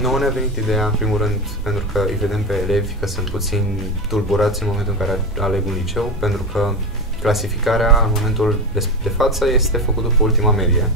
Nouă ne-a venit ideea, în primul rând, pentru că îi vedem pe elevi că sunt puțin tulburați în momentul în care aleg un liceu, pentru că clasificarea în momentul de, de față este făcută pe ultima medie.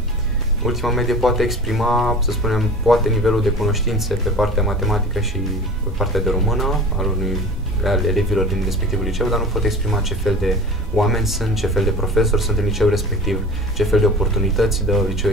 Ultima medie poate exprima, să spunem, poate nivelul de cunoștințe pe partea matematică și pe partea de română al unui al elevilor din respectivul liceu, dar nu pot exprima ce fel de oameni sunt, ce fel de profesori sunt în liceu respectiv, ce fel de oportunități dă liceu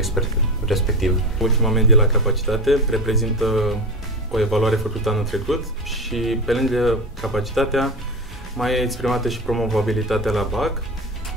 respectiv. Ultima medie la capacitate reprezintă o evaluare făcută anul trecut și pe lângă capacitatea mai e exprimată și promovabilitatea la BAC,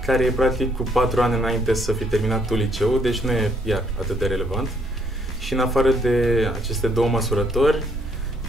care e practic cu patru ani înainte să fi terminat tu liceu, deci nu e iar atât de relevant. Și în afară de aceste două măsurători,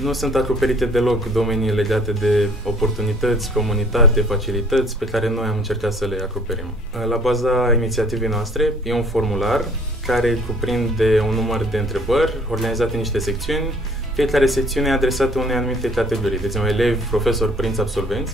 nu sunt acoperite deloc domenii legate de oportunități, comunitate, facilități pe care noi am încercat să le acoperim. La baza inițiativei noastre e un formular care cuprinde un număr de întrebări organizate în niște secțiuni. Fiecare secțiune e adresată unei anumite categorii, de exemplu elevi, profesori, părinți, absolvenți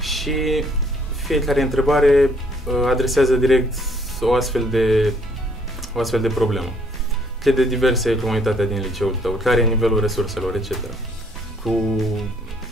și fiecare întrebare uh, adresează direct o astfel de, o astfel de problemă cât de diversă e comunitatea din liceul tău, care e nivelul resurselor, etc. Cu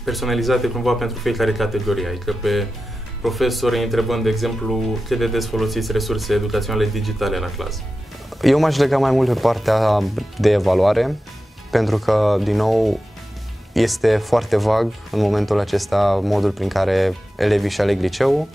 personalizate cumva pentru fiecare categorie, adică pe profesori întrebând, de exemplu, cât de des folosiți resurse educaționale digitale la clasă. Eu m-aș lega mai mult pe partea de evaluare, pentru că, din nou, este foarte vag în momentul acesta modul prin care elevii și aleg liceu.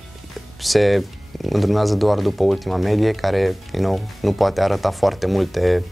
Se îndrumează doar după ultima medie, care, din nou, nu poate arăta foarte multe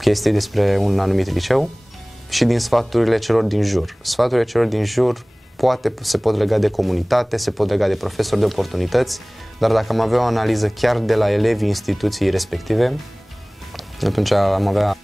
chestii despre un anumit liceu și din sfaturile celor din jur. Sfaturile celor din jur poate se pot lega de comunitate, se pot lega de profesori, de oportunități, dar dacă am avea o analiză chiar de la elevii instituției respective, atunci am avea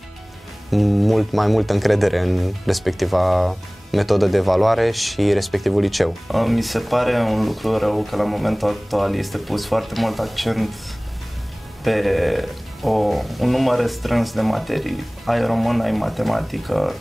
mult mai multă încredere în respectiva metodă de evaluare și respectivul liceu. Mi se pare un lucru rău că la momentul actual este pus foarte mult accent pe o, un număr restrâns de materii. Ai română, ai matematică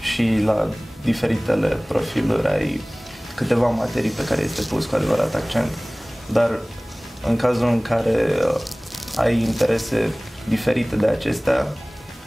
și la diferitele profiluri ai câteva materii pe care este pus cu adevărat accent. Dar în cazul în care uh, ai interese diferite de acestea,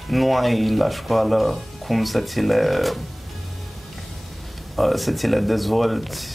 nu ai la școală cum să ți le, uh, să ți le dezvolți.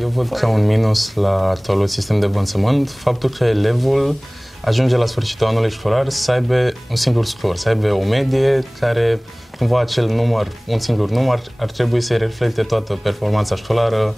Eu văd ca un minus la actualul sistem de învățământ faptul că elevul ajunge la sfârșitul anului școlar să aibă un singur scor, să aibă o medie care cumva acel număr, un singur număr, ar trebui să reflecte toată performanța școlară,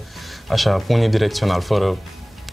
așa, unidirecțional, fără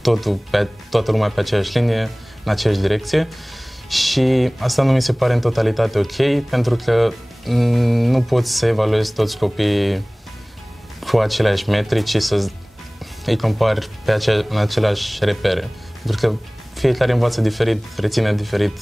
totul pe, toată lumea pe aceeași linie, în aceeași direcție. Și asta nu mi se pare în totalitate ok, pentru că nu poți să evaluezi toți copiii cu aceleași metri, ci să îi compari pe acea, în aceleași repere. Pentru că fiecare învață diferit, reține diferit.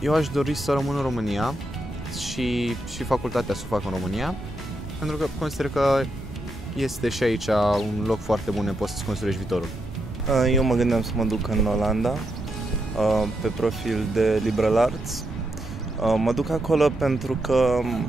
Eu aș dori să rămân în România și, și facultatea să o fac în România, pentru că consider că este și aici un loc foarte bun, poți să-ți construiești viitorul. Uh, eu mă gândeam să mă duc în Olanda, uh, pe profil de liberal arts. Uh, mă duc acolo pentru că um,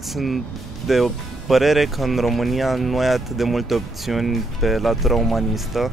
sunt de părere că în România nu ai atât de multe opțiuni pe latura umanistă.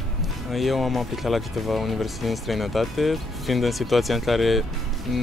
Eu am aplicat la câteva universități în străinătate, fiind în situația în care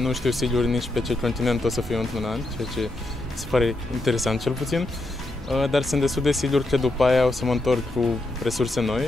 nu știu sigur nici pe ce continent o să fiu într-un an, ceea ce se pare interesant cel puțin, uh, dar sunt destul de sigur că după aia o să mă întorc cu resurse noi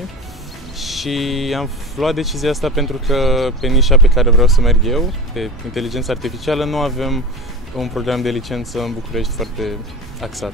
și am luat decizia asta pentru că pe nișa pe care vreau să merg eu, pe inteligența artificială, nu avem un program de licență în București foarte axat.